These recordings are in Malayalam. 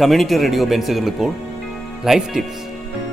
കമ്മ്യൂണിറ്റി റേഡിയോ ബെൻസുകൾ ഇപ്പോൾ ലൈഫ് ടിപ്സ്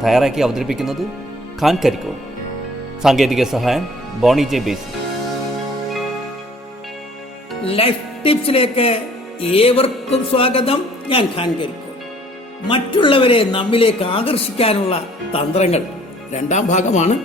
തയ്യാറാക്കി അവതരിപ്പിക്കുന്നത് ഖാൻ കരിക്കോൾ. സാങ്കേതിക സഹായം ബോണി ജെ ബേസി. ലൈഫ് ടിപ്സിലേക്ക് ഏവർക്കും സ്വാഗതം. ഞാൻ ഖാൻ കരിക്കോ മറ്റുള്ളവരെ നമ്മിലേക്ക് ആകർഷിക്കാനുള്ള തന്ത്രങ്ങൾ രണ്ടാം ഭാഗമാണ്.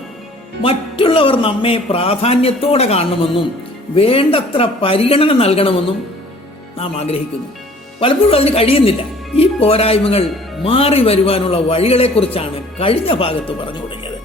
മറ്റുള്ളവർ നമ്മെ പ്രാധാന്യത്തോടെ കാണണമെന്നും വേണ്ടത്ര പരിഗണന നൽകണമെന്നും നാം ആഗ്രഹിക്കുന്നു. പലപ്പോഴും അതിന് കഴിയുന്നില്ല. ഈ പോരായ്മകൾ മാറി വരുവാനുള്ള വഴികളെക്കുറിച്ചാണ് കഴിഞ്ഞ ഭാഗത്ത് പറഞ്ഞു തുടങ്ങിയത്.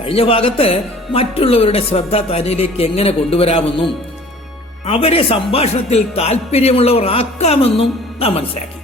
കഴിഞ്ഞ ഭാഗത്ത് മറ്റുള്ളവരുടെ ശ്രദ്ധ തന്നിലേക്ക് എങ്ങനെ കൊണ്ടുവരാമെന്നും അവരെ സംഭാഷണത്തിൽ താല്പര്യമുള്ളവർ ആക്കാമെന്നും നാം മനസ്സിലാക്കി.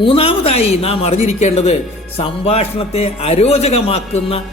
മൂന്നാമതായി നാം അറിഞ്ഞിരിക്കേണ്ടത് സംഭാഷണത്തെ അരോചകമാക്കുന്ന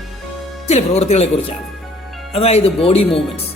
ചില പ്രവൃത്തികളെ കുറിച്ചാണ് അതായത് ബോഡി മൂവ്മെന്റ്സ്.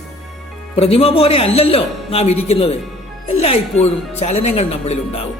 പ്രതിമ പോലെ അല്ലല്ലോ നാം ഇരിക്കുന്നത്. എല്ലായ്പ്പോഴും ചലനങ്ങൾ നമ്മളിൽ ഉണ്ടാവും.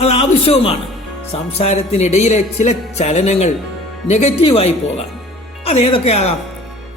അത് ആവശ്യവുമാണ്. സംസാരത്തിനിടയിലെ ചില ചലനങ്ങൾ നെഗറ്റീവായി പോകാം. അതേതൊക്കെയാകാം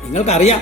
നിങ്ങൾക്കറിയാം.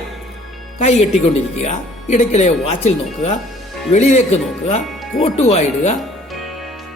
കൈ കെട്ടിക്കൊണ്ടിരിക്കുക ഇടയ്ക്കിടെ വാച്ചിൽ നോക്കുക വെളിയിലേക്ക് നോക്കുക കോട്ടുവായിടുക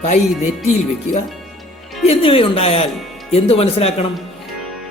കൈ നെറ്റിയിൽ വെക്കുക. എന്നിവയുണ്ടായാൽ എന്ത് മനസ്സിലാക്കണം?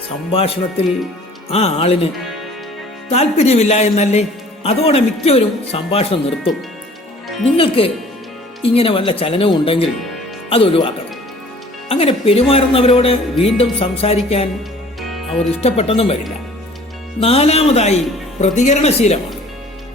സംഭാഷണത്തിൽ ആ ആളിന് താല്പര്യമില്ല എന്നല്ലേ? അതോടെ മിക്കവരും സംഭാഷണം നിർത്തും. നിങ്ങൾക്ക് ഇങ്ങനെ വല്ല ചലനവും ഉണ്ടെങ്കിൽ അത് ഒഴിവാക്കണം. അങ്ങനെ പെരുമാറുന്നവരോട് വീണ്ടും സംസാരിക്കാൻ അവർ ഇഷ്ടപ്പെട്ടെന്നും വരില്ല. നാലാമതായി പ്രതികരണശീലമാണ്.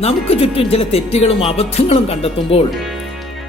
നമുക്ക് ചുറ്റും ചില തെറ്റുകളും അബദ്ധങ്ങളും കണ്ടെത്തുമ്പോൾ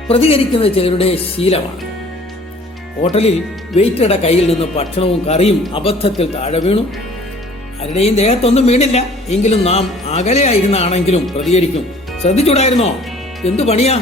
പ്രതികരിക്കുന്നത് ചിലരുടെ ശീലമാണ്. ഹോട്ടലിൽ വെയിറ്ററുടെ കയ്യിൽ നിന്ന് ഭക്ഷണവും കറിയും അബദ്ധത്തിൽ താഴെ വീണു. ആരുടെയും ദേഹത്തൊന്നും വീണില്ല. എങ്കിലും നാം അകലെയായിരുന്നാണെങ്കിലും പ്രതികരിക്കും. ശ്രദ്ധിച്ചൂടായിരുന്നോ എന്തു പണിയാ?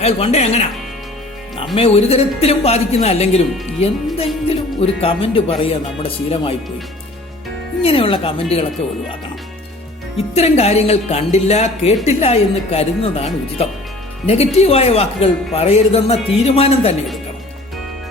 അയാൾ പണ്ടേ അങ്ങനെ. നമ്മെ ഒരു തരത്തിലും ബാധിക്കുന്ന അല്ലെങ്കിലും എന്തെങ്കിലും ഒരു കമന്റ് പറയുക നമ്മുടെ ശീലമായി പോയി. ഇങ്ങനെയുള്ള കമന്റുകളൊക്കെ ഒഴിവാക്കണം. ഇത്തരം കാര്യങ്ങൾ കണ്ടില്ല കേട്ടില്ല എന്ന് കരുതുന്നതാണ് ഉചിതം. നെഗറ്റീവായ വാക്കുകൾ പറയരുതെന്ന തീരുമാനം തന്നെ എടുക്കണം.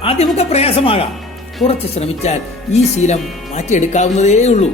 ആദ്യമൊക്കെ പ്രയാസമാകാം. കുറച്ച് ശ്രമിച്ചാൽ ഈ ശീലം മാറ്റിയെടുക്കാവുന്നതേ ഉള്ളൂ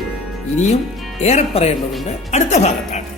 ഇനിയും ഏറെ പറയേണ്ടതുണ്ട് അടുത്ത ഭാഗത്താണ്.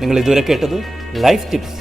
നിങ്ങൾ ഇതുവരെ കേട്ടത് ലൈഫ് ടിപ്സ്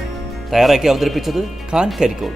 തയ്യാറാക്കി അവതരിപ്പിച്ചത് ഖാൻ കരിക്കോൾ.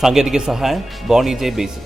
സാങ്കേതിക സഹായം ബോണി ജെ ബേസി